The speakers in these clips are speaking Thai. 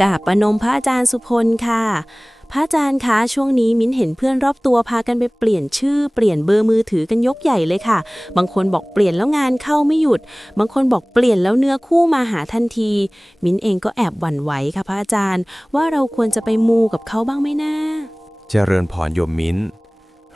กราบปนมพระอาจารย์สุพลค่ะ พระอาจารย์คะช่วงนี้มิ้นเห็นเพื่อนรอบตัวพากันไปเปลี่ยนชื่อเปลี่ยนเบอร์มือถือกันยกใหญ่เลยค่ะ บางคนบอกเปลี่ยนแล้วงานเข้าไม่หยุด บางคนบอกเปลี่ยนแล้วเนื้อคู่มาหาทันที มิ้นเองก็แอบหวั่นไหวค่ะพระอาจารย์ ว่าเราควรจะไปมูกับเขาบ้างไหมนะเจริญพรโยมมิ้น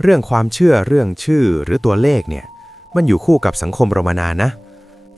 เรื่องความเชื่อเรื่องชื่อหรือตัวเลขเนี่ย มันอยู่คู่กับสังคมเรามานานนะ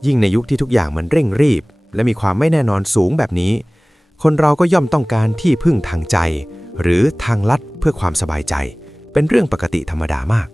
ยิ่งในยุคที่ทุกอย่างมันเร่งรีบ และมีความไม่แน่นอนสูงแบบนี้ คนเราก็ย่อมต้องการที่พึ่งทางใจ หรือทางลัดเพื่อความสบายใจ เป็นเรื่องปกติธรรมดามาก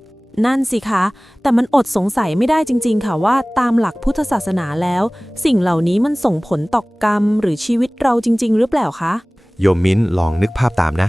นั่นสิคะ แต่มันอดสงสัยไม่ได้จริง ๆ ค่ะว่าตามหลักพุทธศาสนาแล้ว สิ่งเหล่านี้มันส่งผลต่อกรรม หรือชีวิตเราจริง ๆ หรือเปล่าคะ โยมมิ้นลองนึกภาพตามนะ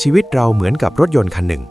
ชีวิตเราเหมือนกับรถยนต์คันหนึ่ง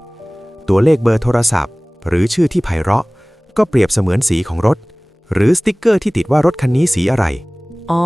ตัวเลขเบอร์โทรศัพท์ หรือชื่อที่ไพเราะ ก็เปรียบเสมือนสีของรถ หรือสติ๊กเกอร์ที่ติดว่ารถคันนี้สีอะไร อ๋อ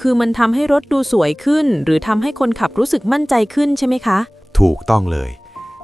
คือมันทำให้รถดูสวยขึ้น หรือทำให้คนขับรู้สึกมั่นใจขึ้นใช่ไหมคะ ถูกต้องเลย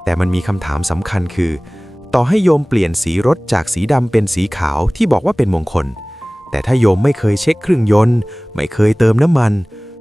แต่มันมีคำถามสำคัญคือ ต่อให้โยมเปลี่ยนสีรถจากสีดำเป็นสีขาวที่บอกว่าเป็นมงคล แต่ถ้าโยมไม่เคยเช็คเครื่องยนต์ ไม่เคยเติมน้ำมัน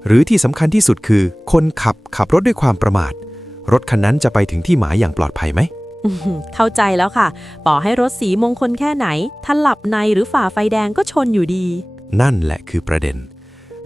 หรือที่สำคัญที่สุดคือ คนขับขับรถด้วยความประมาท รถคันนั้นจะไปถึงที่หมายอย่างปลอดภัยไหม อื้อหือเข้าใจแล้วค่ะ ต่อให้รถสีมงคลแค่ไหน ถ้าหลับในหรือฝ่าไฟแดงก็ชนอยู่ดี นั่นแหละคือประเด็น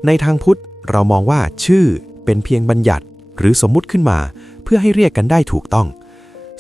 ในทางพุทธเรามองว่าชื่อเป็นเพียงบัญญัติ หรือสมมุติขึ้นมา เพื่อให้เรียกกันได้ถูกต้อง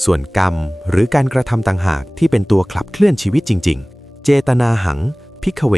ส่วนกรรมหรือการกระทำต่างหากที่เป็นตัวขับเคลื่อนชีวิตจริง ๆ เจตนาหัง พิกเว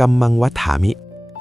กัมมังวัฏฐามิ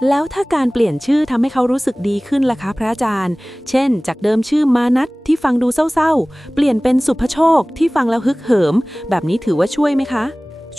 แล้วถ้าการเปลี่ยนชื่อทำให้เขารู้สึกดีขึ้นล่ะคะพระอาจารย์ เช่น จากเดิมชื่อมานัทที่ฟังดูเศร้าๆ เปลี่ยนเป็นสุภโชคที่ฟังแล้วฮึกเหิม แบบนี้ถือว่าช่วยไหมคะ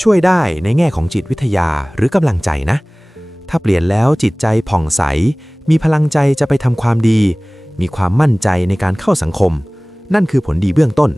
ช่วยได้ในแง่ของจิตวิทยาหรือกำลังใจนะ ถ้าเปลี่ยนแล้วจิตใจผ่องใส มีพลังใจจะไปทำความดี มีความมั่นใจในการเข้าสังคม นั่นคือผลดีเบื้องต้น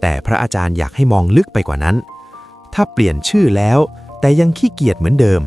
แต่พระอาจารย์อยากให้มองลึกไปกว่านั้น ถ้าเปลี่ยนชื่อแล้ว แต่ยังขี้เกียจเหมือนเดิม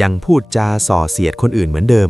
ยังพูดจาส่อเสียดคนอื่นเหมือนเดิม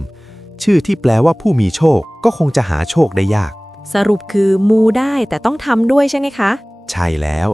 ชื่อที่แปลว่าผู้มีโชคก็คงจะหาโชคได้ยาก สรุปคือมูได้แต่ต้องทำด้วยใช่ไหมคะ ใช่แล้ว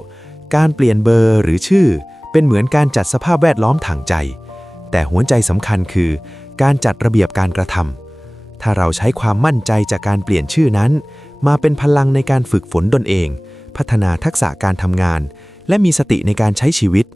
การเปลี่ยนเบอร์หรือชื่อ เป็นเหมือนการจัดสภาพแวดล้อมทางใจ แต่หัวใจสำคัญคือ การจัดระเบียบการกระทำถ้าเราใช้ความมั่นใจจากการเปลี่ยนชื่อนั้น มาเป็นพลังในการฝึกฝนตนเอง พัฒนาทักษะการทำงาน และมีสติในการใช้ชีวิต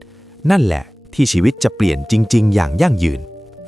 นั่นแหละที่ชีวิตจะเปลี่ยนจริง ๆ อย่างยั่งยืน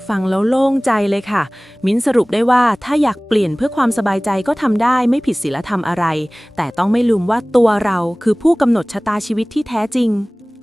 ฟังแล้วโล่งใจเลยค่ะ มิ้นสรุปได้ว่าถ้าอยากเปลี่ยนเพื่อความสบายใจก็ทำได้ไม่ผิดศีลธรรมอะไร แต่ต้องไม่ลืมว่าตัวเราคือผู้กำหนดชะตาชีวิตที่แท้จริง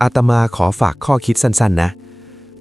อาตมาขอฝากข้อคิดสั้นๆนะ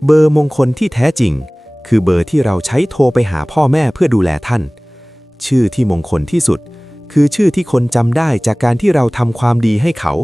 เบอร์มงคลที่แท้จริง คือเบอร์ที่เราใช้โทรไปหาพ่อแม่เพื่อดูแลท่าน ชื่อที่มงคลที่สุด คือชื่อที่คนจำได้จากการที่เราทำความดีให้เขา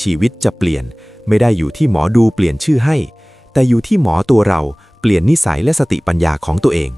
ชีวิตจะเปลี่ยนไม่ได้อยู่ที่หมอดูเปลี่ยนชื่อให้ แต่อยู่ที่หมอตัวเราเปลี่ยนนิสัยและสติปัญญาของตัวเอง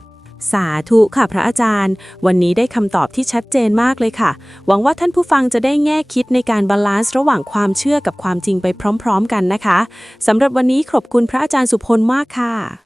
สาธุค่ะพระอาจารย์ วันนี้ได้คำตอบที่ชัดเจนมากเลยค่ะ หวังว่าท่านผู้ฟังจะได้แง่คิดในการบาลานซ์ระหว่างความเชื่อกับความจริงไปพร้อม ๆ กันนะคะสำหรับวันนี้ขอบคุณพระอาจารย์สุพลมากค่ะ